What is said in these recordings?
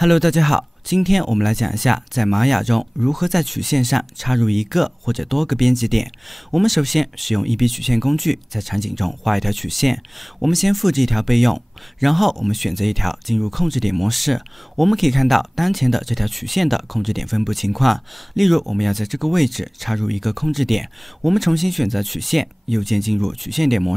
Hello，大家好。今天我们来讲一下，在玛雅中如何在曲线上插入一个或者多个编辑点。我们首先使用一笔曲线工具，在场景中画一条曲线。我们先复制一条备用，然后我们选择一条进入控制点模式。我们可以看到当前的这条曲线的控制点分布情况。例如，我们要在这个位置插入一个控制点，我们重新选择曲线，右键进入曲线点模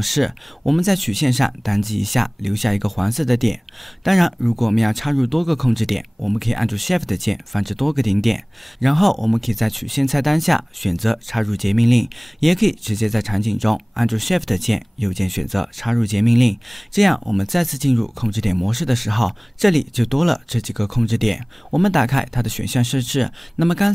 式。我们在曲线上单击一下，留下一个黄色的点。当然，如果我们要插入多个控制点，我们可以按住。Shift 键放置多个顶点，然后我们可以在曲线菜单下选择插入节命令，也可以直接在场景中按住 Shift 键，右键选择插入节命令。这样我们再次进入控制点模式的时候，这里就多了这几个控制点。我们打开它的选项设置，那么刚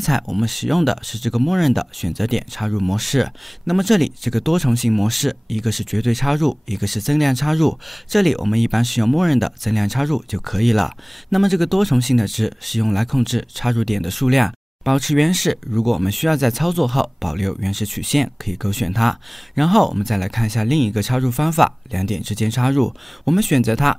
才我们使用的是这个默认的选择点插入模式。那么这里这个多重性模式，一个是绝对插入，一个是增量插入。这里我们一般使用默认的增量插入就可以了。那么这个多重性的值使。用来控制插入点的数量。保持原始。如果我们需要在操作后保留原始曲线，可以勾选它。然后我们再来看一下另一个插入方法：两点之间插入。我们选择它，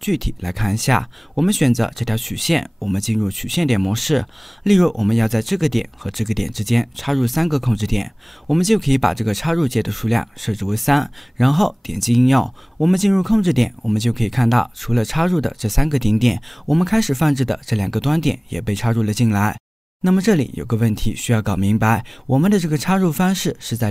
具体来看一下。我们选择这条曲线，我们进入曲线点模式。例如，我们要在这个点和这个点之间插入三个控制点，我们就可以把这个插入节的数量设置为三，然后点击应用。我们进入控制点，我们就可以看到，除了插入的这三个顶点，我们开始放置的这两个端点也被插入了进来。那么这里有个问题需要搞明白，我们的这个插入方式是在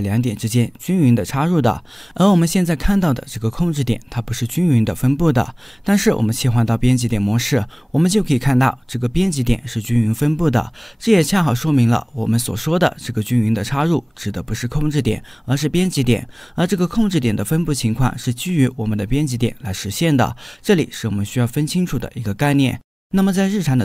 两点之间均匀的插入的，而我们现在看到的这个控制点，它不是均匀的分布的。但是我们切换到编辑点模式，我们就可以看到这个编辑点是均匀分布的。这也恰好说明了我们所说的这个均匀的插入，指的不是控制点，而是编辑点。而这个控制点的分布情况是基于我们的编辑点来实现的。这里是我们需要分清楚的一个概念。那么在日常的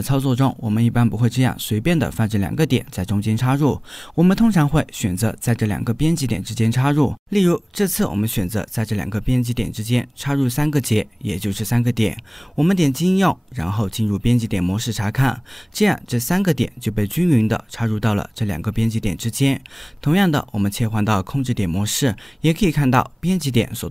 操作中，我们一般不会这样随便的放置两个点在中间插入，我们通常会选择在这两个编辑点之间插入。例如，这次我们选择在这两个编辑点之间插入三个节，也就是三个点。我们点击应用，然后进入编辑点模式查看，这样这三个点就被均匀的插入到了这两个编辑点之间。同样的，我们切换到控制点模式，也可以看到编辑点所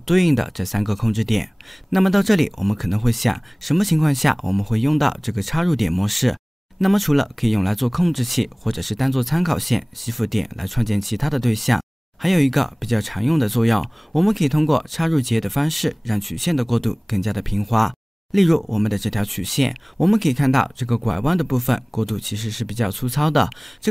对应的这三个控制点。那么到这里，我们可能会想，什么情况下我们会用到？这个插入点模式，那么除了可以用来做控制器，或者是当做参考线吸附点来创建其他的对象，还有一个比较常用的作用，我们可以通过插入结的方式，让曲线的过渡更加的平滑。例如我们的这条曲线，我们可以看到这个拐弯的部分过渡其实是比较粗糙的。这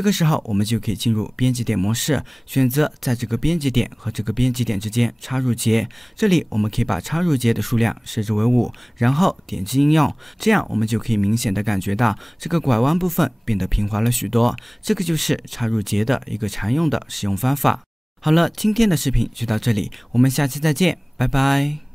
个时候，我们就可以进入编辑点模式，选择在这个编辑点和这个编辑点之间插入节。这里我们可以把插入节的数量设置为五，然后点击应用，这样我们就可以明显的感觉到这个拐弯部分变得平滑了许多。这个就是插入节的一个常用的使用方法。好了，今天的视频就到这里，我们下期再见，拜拜。